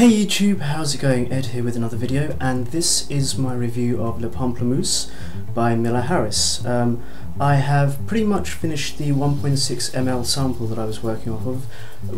Hey YouTube, how's it going? Ed here with another video, and this is my review of Le Pamplemousse by Miller Harris. Um, I have pretty much finished the 1.6 ml sample that I was working off of,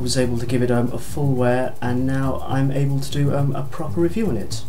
was able to give it um, a full wear, and now I'm able to do um, a proper review on it.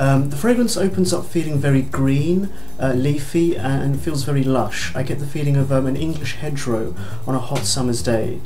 Um, the fragrance opens up feeling very green, uh, leafy, and feels very lush. I get the feeling of um, an English hedgerow on a hot summer's day.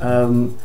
Um,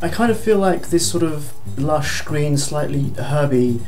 I kind of feel like this sort of lush green, slightly herby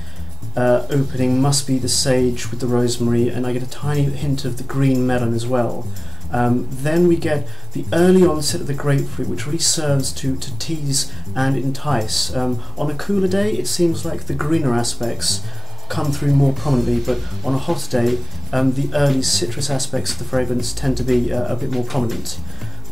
uh, opening must be the sage with the rosemary, and I get a tiny hint of the green melon as well. Um, then we get the early onset of the grapefruit, which really serves to, to tease and entice. Um, on a cooler day, it seems like the greener aspects come through more prominently, but on a hot day, um, the early citrus aspects of the fragrance tend to be uh, a bit more prominent.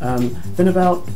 Um, then about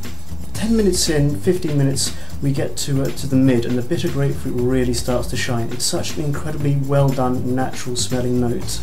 10 minutes in, 15 minutes, we get to, uh, to the mid, and the bitter grapefruit really starts to shine. It's such an incredibly well done, natural smelling note.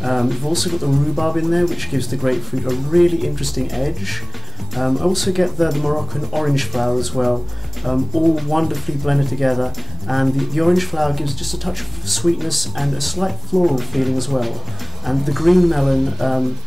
Um, we've also got the rhubarb in there, which gives the grapefruit a really interesting edge. Um, I also get the, the, Moroccan orange flower as well, um, all wonderfully blended together, and the, the, orange flower gives just a touch of sweetness and a slight floral feeling as well. And the green melon, um,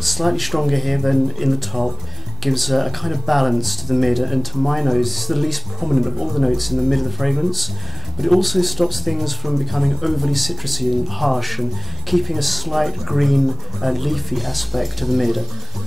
slightly stronger here than in the top, gives a, a, kind of balance to the mid, and to my nose, it's the least prominent of all the notes in the mid of the fragrance but it also stops things from becoming overly citrusy and harsh and keeping a slight green uh, leafy aspect to the mid.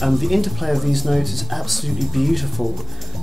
Um, the interplay of these notes is absolutely beautiful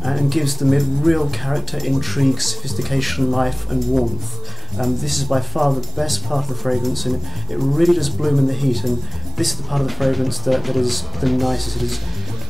uh, and gives the mid real character, intrigue, sophistication, life and warmth. Um, this is by far the best part of the fragrance and it really does bloom in the heat and this is the part of the fragrance that, that is the nicest. It is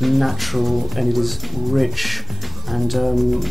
natural and it is rich and um,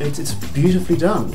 it, it's beautifully done.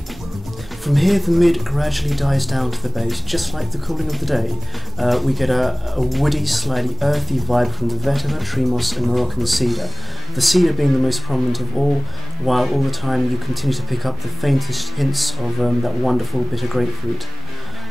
From here the mid gradually dies down to the base, just like the cooling of the day. Uh, we get a, a, woody, slightly earthy vibe from the vetiver, tree moss and Moroccan cedar. The cedar being the most prominent of all, while all the time you continue to pick up the faintest hints of um, that wonderful bitter grapefruit.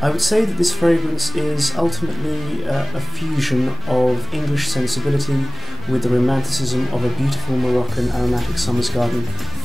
I would say that this fragrance is ultimately uh, a fusion of English sensibility with the romanticism of a beautiful Moroccan aromatic summer's garden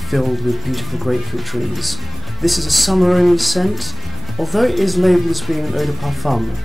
filled with beautiful grapefruit trees. This is a summer-only scent. Although it is labelled as being an eau de parfum,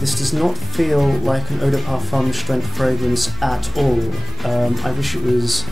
this does not feel like an eau de parfum strength fragrance at all. Um, I wish it was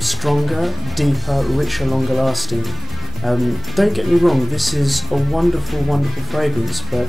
stronger, deeper, richer, longer lasting. Um, don't get me wrong, this is a wonderful, wonderful fragrance, but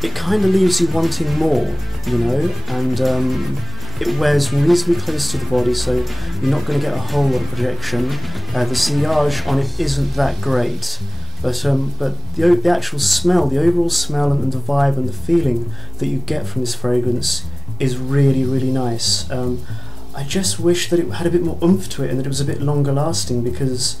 it kind of leaves you wanting more, you know, and um, it wears reasonably close to the body, so you're not going to get a whole lot of projection. Uh, the sillage on it isn't that great, but um, but the the actual smell, the overall smell and, the vibe and the feeling that you get from this fragrance is really really nice. Um, I just wish that it had a bit more oomph to it and that it was a bit longer lasting because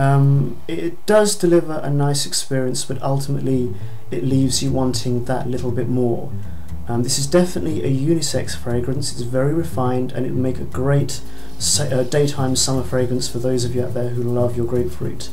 um, it does deliver a nice experience, but ultimately it leaves you wanting that little bit more. Um, this is definitely a unisex fragrance. It's very refined and it will make a great uh, daytime summer fragrance for those of you out there who love your grapefruit.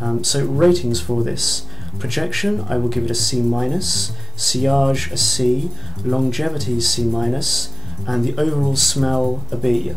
Um, so ratings for this. Projection, I will give it a C minus, sillage a C, longevity C minus, and the overall smell a B.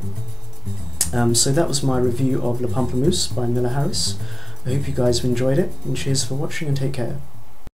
Um, so that was my review of Le Pamplemousse by Miller Harris. I hope you guys enjoyed it, and cheers for watching and take care.